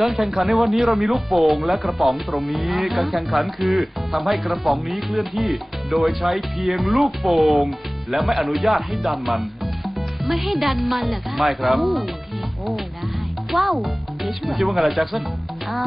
การแข่งขันในวันนี้เรามีลูกโป่งและกระป๋องตรงนี้อ่าฮะการแข่งขันคือทำให้กระป๋องนี้เคลื่อนที่ โดยใช้เพียงลูกโป่งและไม่อนุญาตให้ดันมัน ไม่ให้ดันมันเหรอคะไม่ครับ โอเคโอ้ได้ ว้าวเดี๋ยวช่วยคิดว่าไงล่ะแจ็คสันเอา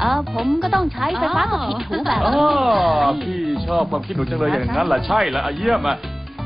เออผมก็ต้องใช้ไฟฟ้าสถิตถูแบบอ๋อนี้ พี่ชอบความคิดหนูจังเลยอย่างนั้นล่ะใช่ละอะเยี่ยมอะ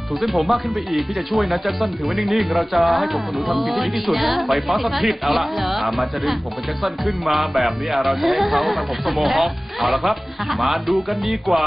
ถูกเส้นผมมากขึ้นไปอีก พี่จะช่วยนะแจ็คสันถือไว้นิ่งๆ เราจะให้ผมกับหนูทำสิ่งที่ดีที่สุดโอ้ดีนะไฟฟ้าสถิตเอาละเหรออะมันจะดึงผมกับแจ็คสันขึ้นมาแบบนี้อะเราจะให้เขาทำผมสโมฮอคเอาละครับ มาดูกันดีกว่า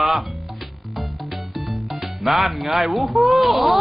นั่นไงวู้ฮู้โอ้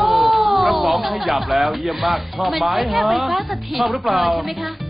กระป๋องขยับแล้วเยี่ยมมากชอบมันไหมแค่ฮะไฟฟ้าสถิตชอบหรือเปล่าใช่ไหมคะแ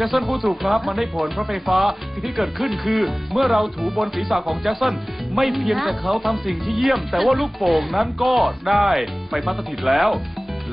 จ็คสันพูดถูกครับ มันได้ผลเพราะไฟฟ้าสิ่งที่เกิดขึ้นคือ เมื่อเราถูบนศีรษะของแจ็คสันไม่เพียงแต่เขาทำสิ่งที่เยี่ยม แต่ว่าลูกโป่งนั้นก็ได้ไฟฟ้าสถิตแล้ว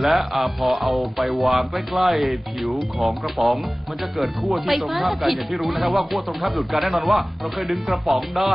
และอาพอเอาไปวางใกล้ๆผิวของกระป๋อง มันจะเกิดขั้วที่ตรงข้ามกันอย่างที่รู้นะครับว่าขั้วตรงข้ามหลุดกันแน่นอนว่า เราเคยดึงกระป๋องได้